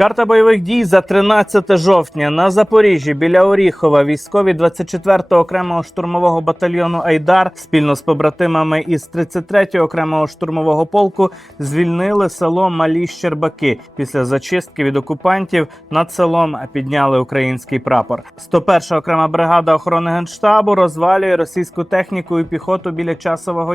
Карта бойових дій за 13 жовтня на Запоріжжі біля Оріхова військові 24-го окремого штурмового батальйону Айдар спільно з побратимами із 33-го окремого штурмового полку звільнили село Малі Щербаки. Після зачистки від окупантів над селом підняли український прапор. 101-ша окрема бригада охорони генштабу розвалює російську техніку і піхоту біля часового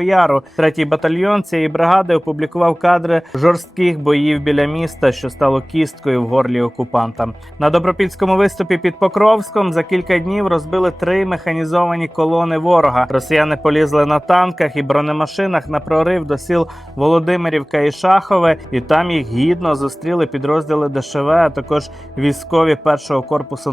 яру. Третій батальйон цієї бригади опублікував кадри жорстких боїв біля міста, що стало кісткою в горлі окупанта. На добропільському виступі під Покровськом за кілька днів розбили три механізовані колони ворога. Росіяни полізли на танках і бронемашинах на прорив до сіл Володимирівка і Шахове, і там їх гідно зустріли підрозділи ДШВ, а також військові першого корпусу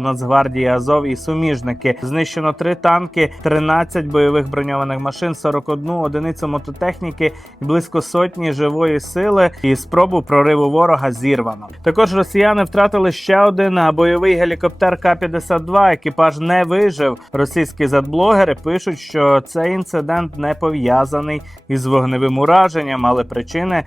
Нацгвардії Азов і суміжники. Знищено три танки, 13 бойових броньованих машин, 41 одиницю мототехніки і близько сотні живої сили. І спробу прориву ворога зірвано. Також росіяни втратили ще один бойовий гелікоптер К-52. Екіпаж не вижив. Російські задблогери пишуть, що цей інцидент не пов'язаний із вогневим ураженням, але причини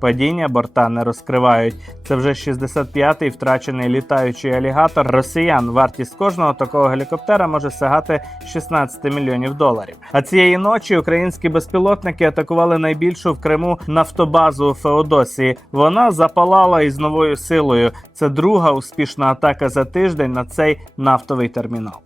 падіння борта не розкривають. Це вже 65-й втрачений літаючий алігатор росіян. Вартість кожного такого гелікоптера може сягати 16 мільйонів доларів. А цієї ночі українські безпілотники атакували найбільшу в Криму нафтобазу у Феодосії. Вона запалала із новою силою. Це друга успішна атака за тиждень на цей нафтовий термінал.